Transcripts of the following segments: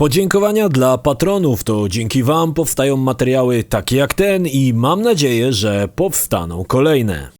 Podziękowania dla patronów, to dzięki Wam powstają materiały takie jak ten i mam nadzieję, że powstaną kolejne.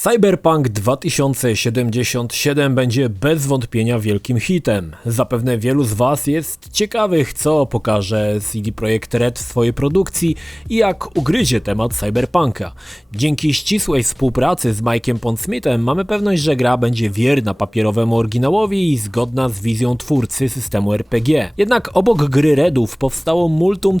Cyberpunk 2077 będzie bez wątpienia wielkim hitem. Zapewne wielu z Was jest ciekawych, co pokaże CD Projekt Red w swojej produkcji i jak ugryzie temat cyberpunka. Dzięki ścisłej współpracy z Mike'em Pondsmithem mamy pewność, że gra będzie wierna papierowemu oryginałowi i zgodna z wizją twórcy systemu RPG. Jednak obok gry Redów powstało multum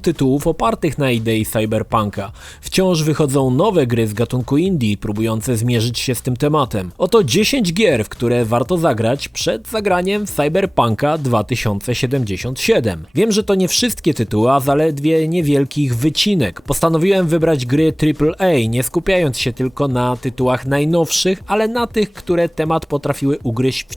tytułów opartych na idei cyberpunka. Wciąż wychodzą nowe gry z gatunku indie, próbujące zmierzyć się z tym tematem. Oto 10 gier, w które warto zagrać przed zagraniem Cyberpunka 2077. Wiem, że to nie wszystkie tytuły, a zaledwie niewielkich wycinek. Postanowiłem wybrać gry AAA, nie skupiając się tylko na tytułach najnowszych, ale na tych, które temat potrafiły ugryźć w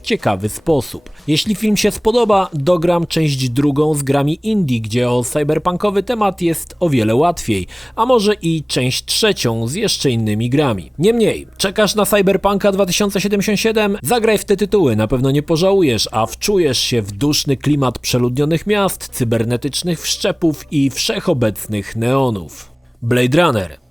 ciekawy sposób. Jeśli film się spodoba, dogram część drugą z grami indie, gdzie o cyberpunkowy temat jest o wiele łatwiej, a może i część trzecią z jeszcze innymi grami. Niemniej, czekasz na Cyberpunka 2077? Zagraj w te tytuły, na pewno nie pożałujesz, a wczujesz się w duszny klimat przeludnionych miast, cybernetycznych wszczepów i wszechobecnych neonów. Blade Runner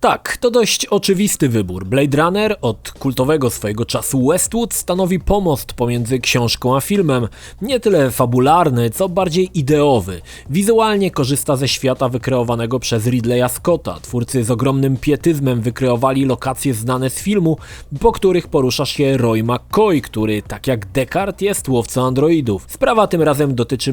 tak, to dość oczywisty wybór. Blade Runner od kultowego swojego czasu Westwood stanowi pomost pomiędzy książką a filmem. Nie tyle fabularny, co bardziej ideowy. Wizualnie korzysta ze świata wykreowanego przez Ridleya Scotta. Twórcy z ogromnym pietyzmem wykreowali lokacje znane z filmu, po których porusza się Roy McCoy, który, tak jak Descartes, jest łowcą androidów. Sprawa tym razem dotyczy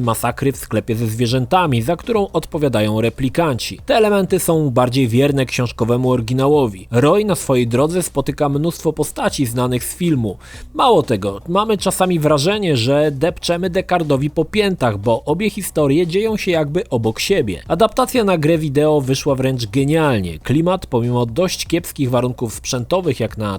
masakry w sklepie ze zwierzętami, za którą odpowiadają replikanci. Te elementy są bardziej wierne książkowemu oryginałowi. Roy na swojej drodze spotyka mnóstwo postaci znanych z filmu. Mało tego, mamy czasami wrażenie, że depczemy Dekardowi po piętach, bo obie historie dzieją się jakby obok siebie. Adaptacja na grę wideo wyszła wręcz genialnie. Klimat, pomimo dość kiepskich warunków sprzętowych jak na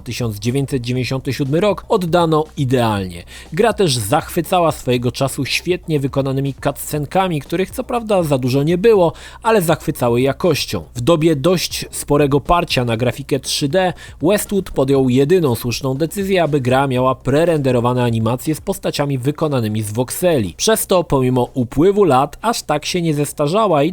1997 rok, oddano idealnie. Gra też zachwycała swojego czasu świetnie wykonanymi cutscenkami, których co prawda za dużo nie było, ale zachwycały jakością. W dobie dość sporego dużego parcia na grafikę 3D, Westwood podjął jedyną słuszną decyzję, aby gra miała prerenderowane animacje z postaciami wykonanymi z voxeli. Przez to, pomimo upływu lat, aż tak się nie zestarzała i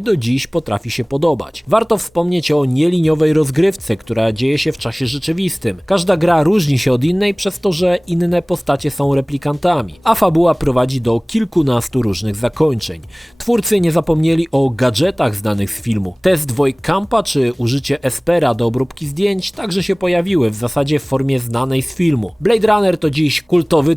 do dziś potrafi się podobać. Warto wspomnieć o nieliniowej rozgrywce, która dzieje się w czasie rzeczywistym. Każda gra różni się od innej przez to, że inne postacie są replikantami, a fabuła prowadzi do kilkunastu różnych zakończeń. Twórcy nie zapomnieli o gadżetach znanych z filmu. Test Campa czy użycie SP Espera do obróbki zdjęć także się pojawiły w zasadzie w formie znanej z filmu. Blade Runner to dziś kultowy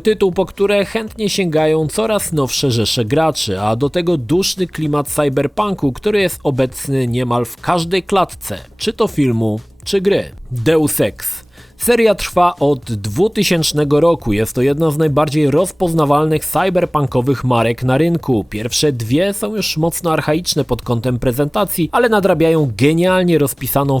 tytuł, po które chętnie sięgają coraz nowsze rzesze graczy, a do tego duszny klimat cyberpunku, który jest obecny niemal w każdej klatce, czy to filmu, czy gry. Deus Ex Seria trwa od 2000 roku. Jest to jedna z najbardziej rozpoznawalnych cyberpunkowych marek na rynku. Pierwsze dwie są już mocno archaiczne pod kątem prezentacji, ale nadrabiają genialnie rozpisaną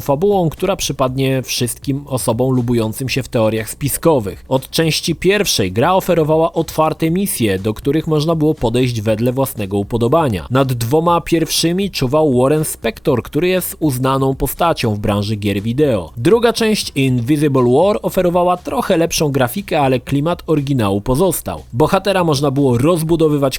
fabułą, która przypadnie wszystkim osobom lubującym się w teoriach spiskowych. Od części pierwszej gra oferowała otwarte misje, do których można było podejść wedle własnego upodobania. Nad dwoma pierwszymi czuwał Warren Spector, który jest uznaną postacią w branży gier wideo. Druga część Invisible War oferowała trochę lepszą grafikę, ale klimat oryginału pozostał. Bohatera można było rozbudowywać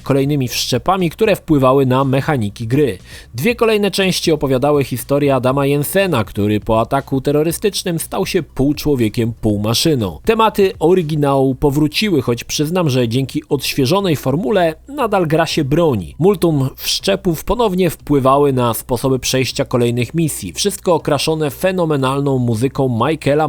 kolejnymi wszczepami, które wpływały na mechaniki gry. Dwie kolejne części opowiadały historię Adama Jensena, który po ataku terrorystycznym stał się pół człowiekiem, pół maszyną. Tematy oryginału powróciły, choć przyznam, że dzięki odświeżonej formule nadal gra się broni. Multum wszczepów ponownie wpływały na sposoby przejścia kolejnych misji. Wszystko okraszone fenomenalną muzyką Michaela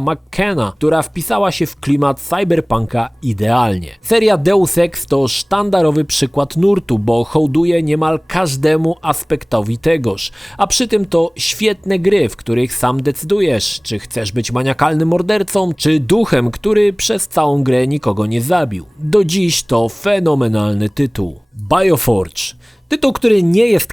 McKenna, która wpisała się w klimat cyberpunka idealnie. Seria Deus Ex to sztandarowy przykład nurtu, bo hołduje niemal każdemu aspektowi tegoż, a przy tym to świetne gry, w których sam decydujesz, czy chcesz być maniakalnym mordercą, czy duchem, który przez całą grę nikogo nie zabił. Do dziś to fenomenalny tytuł. Bioforge Tytuł, który nie jest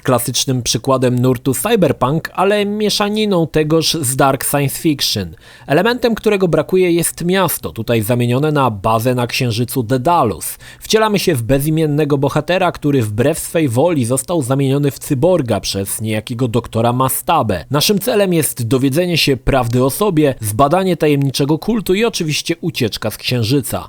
klasycznym przykładem nurtu cyberpunk, ale mieszaniną tegoż z dark science fiction. Elementem, którego brakuje jest miasto, tutaj zamienione na bazę na księżycu Dedalus. Wcielamy się w bezimiennego bohatera, który wbrew swej woli został zamieniony w cyborga przez niejakiego doktora Mastabe. Naszym celem jest dowiedzenie się prawdy o sobie, zbadanie tajemniczego kultu i oczywiście ucieczka z księżyca.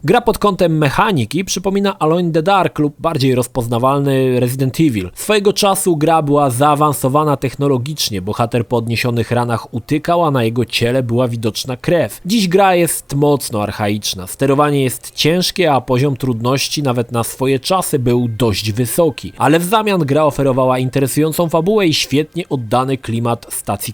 Gra pod kątem mechaniki przypomina Alone in the Dark lub bardziej rozpoznawalny Resident Evil. Swojego czasu gra była zaawansowana technologicznie, bohater po odniesionych ranach utykał, a na jego ciele była widoczna krew. Dziś gra jest mocno archaiczna, sterowanie jest ciężkie, a poziom trudności nawet na swoje czasy był dość wysoki, ale w zamian gra oferowała interesującą fabułę i świetnie oddany klimat stacji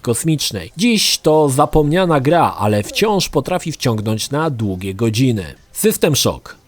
kosmicznej. Dziś to zapomniana gra, ale wciąż potrafi wciągnąć na długie godziny. System Shock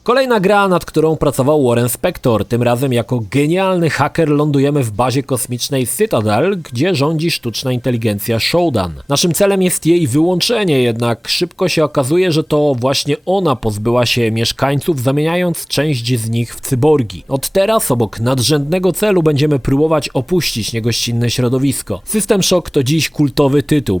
Kolejna gra, nad którą pracował Warren Spector, tym razem jako genialny haker lądujemy w bazie kosmicznej Citadel, gdzie rządzi sztuczna inteligencja Shodan. Naszym celem jest jej wyłączenie, jednak szybko się okazuje, że to właśnie ona pozbyła się mieszkańców, zamieniając część z nich w cyborgi. Od teraz obok nadrzędnego celu będziemy próbować opuścić niegościnne środowisko. System Shock to dziś kultowy tytuł,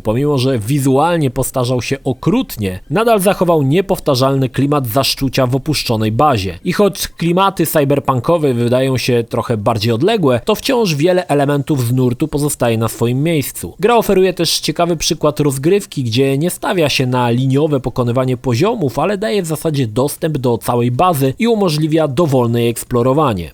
pomimo że wizualnie postarzał się okrutnie, nadal zachował niepowtarzalny klimat zaszczucia w opuszczonym bazie. I choć klimaty cyberpunkowe wydają się trochę bardziej odległe, to wciąż wiele elementów z nurtu pozostaje na swoim miejscu. Gra oferuje też ciekawy przykład rozgrywki, gdzie nie stawia się na liniowe pokonywanie poziomów, ale daje w zasadzie dostęp do całej bazy i umożliwia dowolne jej eksplorowanie.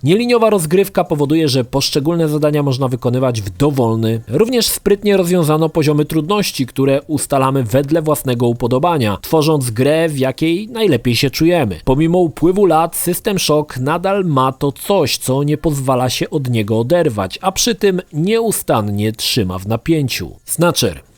Nieliniowa rozgrywka powoduje, że poszczególne zadania można wykonywać w dowolny. Również sprytnie rozwiązano poziomy trudności, które ustalamy wedle własnego upodobania, tworząc grę, w jakiej najlepiej się czujemy. Pomimo upływu lat System Shock nadal ma to coś, co nie pozwala się od niego oderwać, a przy tym nieustannie trzyma w napięciu. Snatcher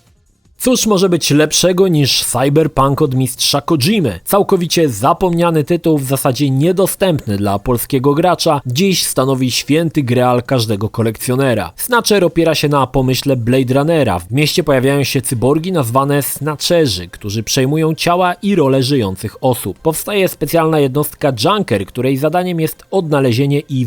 Cóż może być lepszego niż Cyberpunk od mistrza Kojimy? Całkowicie zapomniany tytuł, w zasadzie niedostępny dla polskiego gracza, dziś stanowi święty greal każdego kolekcjonera. Snatcher opiera się na pomyśle Blade Runnera. W mieście pojawiają się cyborgi nazwane Snatcherzy, którzy przejmują ciała i role żyjących osób. Powstaje specjalna jednostka Junker, której zadaniem jest odnalezienie i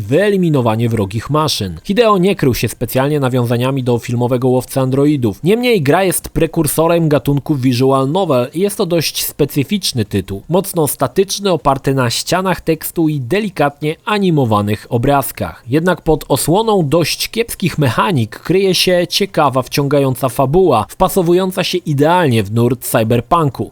wyeliminowanie wrogich maszyn. Hideo nie krył się specjalnie nawiązaniami do filmowego łowcy androidów. Niemniej gra jest prekursorem prekursorem gatunku visual novel i jest to dość specyficzny tytuł, mocno statyczny, oparty na ścianach tekstu i delikatnie animowanych obrazkach. Jednak pod osłoną dość kiepskich mechanik kryje się ciekawa, wciągająca fabuła, wpasowująca się idealnie w nurt cyberpunku.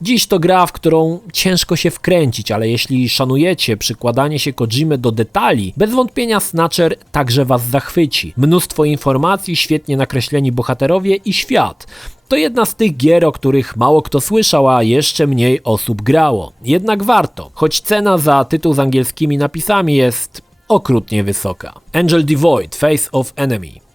Dziś to gra, w którą ciężko się wkręcić, ale jeśli szanujecie przykładanie się Kojimy do detali, bez wątpienia Snatcher także was zachwyci. Mnóstwo informacji, świetnie nakreśleni bohaterowie i świat. To jedna z tych gier, o których mało kto słyszał, a jeszcze mniej osób grało. Jednak warto, choć cena za tytuł z angielskimi napisami jest okrutnie wysoka. Angel Devoid Face of Enemy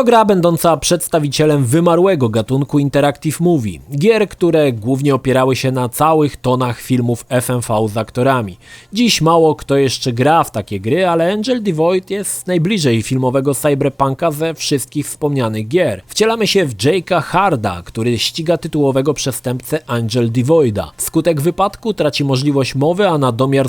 to gra będąca przedstawicielem wymarłego gatunku Interactive Movie, gier, które głównie opierały się na całych tonach filmów FMV z aktorami. Dziś mało kto jeszcze gra w takie gry, ale Angel Devoid jest najbliżej filmowego cyberpunka ze wszystkich wspomnianych gier. Wcielamy się w Jake'a Harda, który ściga tytułowego przestępcę Angel Devoida. Wskutek wypadku traci możliwość mowy, a na domiar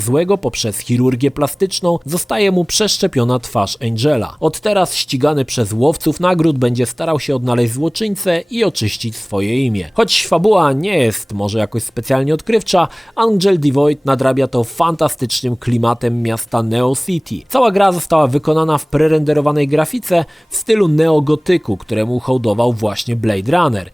złego poprzez chirurgię plastyczną zostaje mu przeszczepiona twarz Angela. Od teraz ścigany przez łowców nagród będzie starał się odnaleźć złoczyńcę i oczyścić swoje imię. Choć fabuła nie jest może jakoś specjalnie odkrywcza, Angel Devoid nadrabia to fantastycznym klimatem miasta Neo City. Cała gra została wykonana w prerenderowanej grafice w stylu neogotyku, któremu hołdował właśnie Blade Runner.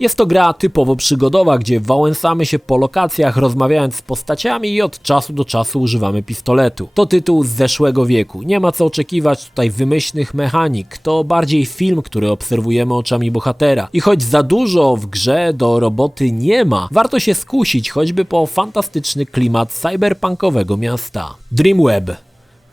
Jest to gra typowo przygodowa, gdzie wałęsamy się po lokacjach, rozmawiając z postaciami i od czasu do czasu używamy pistoletu. To tytuł z zeszłego wieku. Nie ma co oczekiwać tutaj wymyślnych mechanik. To bardziej film, który obserwujemy oczami bohatera. I choć za dużo w grze do roboty nie ma, warto się skusić choćby po fantastyczny klimat cyberpunkowego miasta. Dreamweb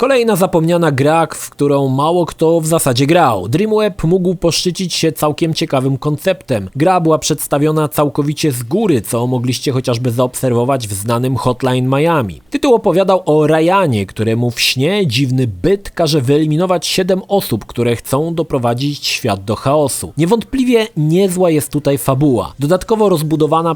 Kolejna zapomniana gra, w którą mało kto w zasadzie grał. Dreamweb mógł poszczycić się całkiem ciekawym konceptem. Gra była przedstawiona całkowicie z góry, co mogliście chociażby zaobserwować w znanym Hotline Miami. Tytuł opowiadał o Ryanie, któremu w śnie dziwny byt każe wyeliminować 7 osób, które chcą doprowadzić świat do chaosu. Niewątpliwie niezła jest tutaj fabuła, dodatkowo rozbudowana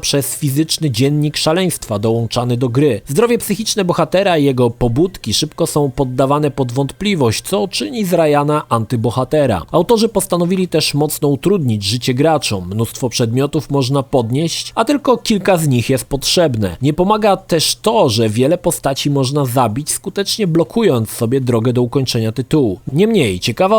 przez fizyczny dziennik szaleństwa dołączany do gry. Zdrowie psychiczne bohatera i jego pobudki szybko są poddane poddawane pod wątpliwość, co czyni z Ryana antybohatera. Autorzy postanowili też mocno utrudnić życie graczom. Mnóstwo przedmiotów można podnieść, a tylko kilka z nich jest potrzebne. Nie pomaga też to, że wiele postaci można zabić, skutecznie blokując sobie drogę do ukończenia tytułu. Niemniej, ciekawa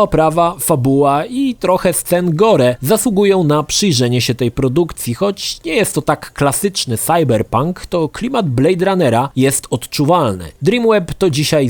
oprawa, fabuła i trochę scen gore zasługują na przyjrzenie się tej produkcji, choć nie jest to tak klasyczny cyberpunk, to klimat Blade Runnera jest odczuwalny. Dreamweb to dzisiaj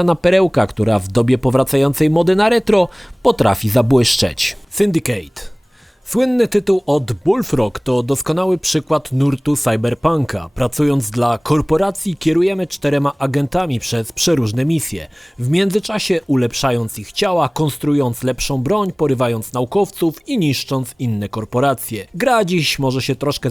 zapomniana perełka, która w dobie powracającej mody na retro potrafi zabłyszczeć. Syndicate Słynny tytuł od Bullfrog to doskonały przykład nurtu cyberpunka. Pracując dla korporacji kierujemy czterema agentami przez przeróżne misje. W międzyczasie ulepszając ich ciała, konstruując lepszą broń, porywając naukowców i niszcząc inne korporacje. Gra dziś może się troszkę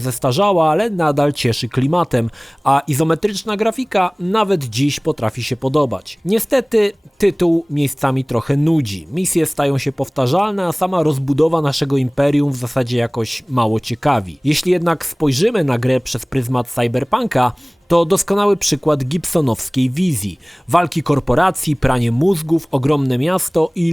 zestarzała, ale nadal cieszy klimatem, a izometryczna grafika nawet dziś potrafi się podobać. Niestety tytuł miejscami trochę nudzi. Misje stają się powtarzalne, a sama rozbudowa naszego imperium w zasadzie jakoś mało ciekawi. Jeśli jednak spojrzymy na grę przez pryzmat cyberpunka, to doskonały przykład gibsonowskiej wizji. Walki korporacji, pranie mózgów, ogromne miasto i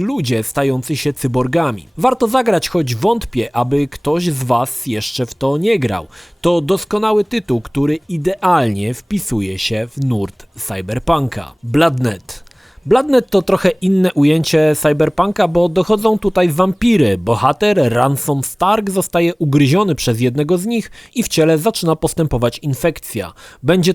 ludzie stający się cyborgami. Warto zagrać, choć wątpię, aby ktoś z Was jeszcze w to nie grał. To doskonały tytuł, który idealnie wpisuje się w nurt cyberpunka. Bloodnet Bloodnet to trochę inne ujęcie cyberpunka, bo dochodzą tutaj wampiry. Bohater Ransom Stark zostaje ugryziony przez jednego z nich i w ciele zaczyna postępować infekcja. Będzie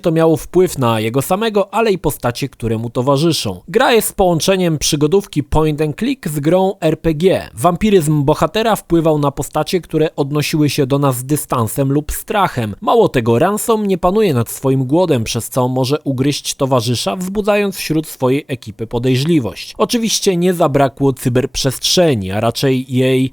to miało wpływ na jego samego, ale i postacie, które mu towarzyszą. Gra jest połączeniem przygodówki point and click z grą RPG. Wampiryzm bohatera wpływał na postacie, które odnosiły się do nas z dystansem lub strachem. Mało tego, Ransom nie panuje nad swoim głodem, przez co może ugryźć towarzysza, wzbudzając wśród swojej ekipy podejrzliwość. Oczywiście nie zabrakło cyberprzestrzeni, a raczej jej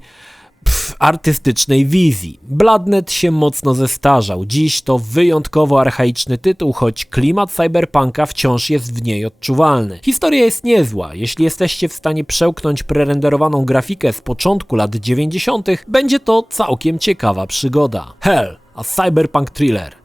pff, artystycznej wizji. Bloodnet się mocno zestarzał. Dziś to wyjątkowo archaiczny tytuł, choć klimat cyberpunka wciąż jest w niej odczuwalny. Historia jest niezła. Jeśli jesteście w stanie przełknąć prerenderowaną grafikę z początku lat 90., będzie to całkiem ciekawa przygoda. Hell, a cyberpunk thriller.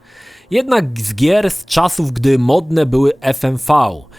Jednak z gier z czasów, gdy modne były FMV.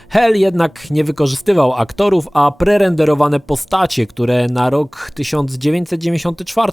Hell jednak nie wykorzystywał aktorów, a prerenderowane postacie, które na rok 1994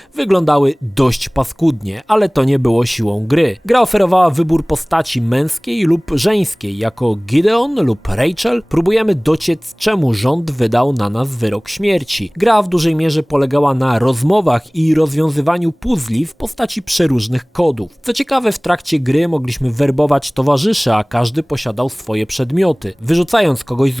wyglądały dość paskudnie, ale to nie było siłą gry. Gra oferowała wybór postaci męskiej lub żeńskiej, jako Gideon lub Rachel. Próbujemy dociec, czemu rząd wydał na nas wyrok śmierci. Gra w dużej mierze polegała na rozmowach i rozwiązywaniu puzli w postaci przeróżnych kodów. Co ciekawe, w trakcie gry mogliśmy werbować towarzyszy, a każdy posiadał swoje przedmioty. Wyrzucając kogoś z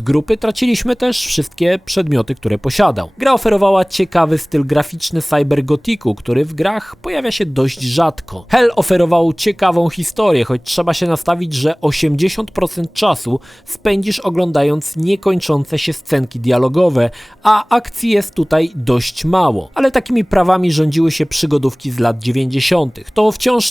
grupy, traciliśmy też wszystkie przedmioty, które posiadał. Gra oferowała ciekawy styl graficzny cybergotiku, który w grach pojawia się dość rzadko. Hell oferował ciekawą historię, choć trzeba się nastawić, że 80% czasu spędzisz oglądając niekończące się scenki dialogowe, a akcji jest tutaj dość mało. Ale takimi prawami rządziły się przygodówki z lat 90. To wciąż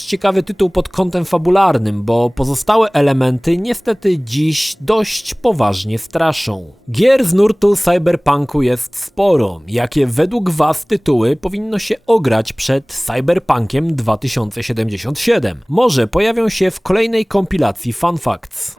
ciekawy tytuł pod kątem fabularnym, bo pozostałe elementy niestety dziś dość poważnie straszą. Gier z nurtu cyberpunku jest sporo. Jakie według Was tytuły powinno się ograć przed Cyberpunkiem 2077? Może pojawią się w kolejnej kompilacji Fun Facts.